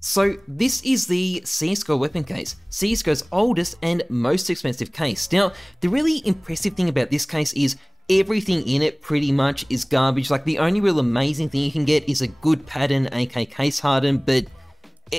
So this is the CSGO weapon case, CSGO's oldest and most expensive case. Now, the really impressive thing about this case is everything in it pretty much is garbage. Like the only real amazing thing you can get is a good pattern AK case hardened, but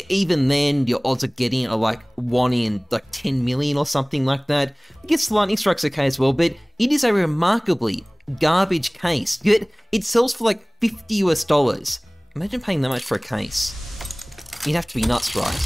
even then your odds of getting are like 1 in like 10 million or something like that. It gets lightning strikes okay as well, but it is a remarkably garbage case. Yet it sells for like 50 US dollars. Imagine paying that much for a case. You'd have to be nuts, right?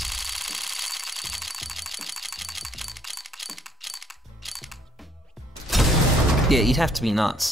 Yeah, you'd have to be nuts.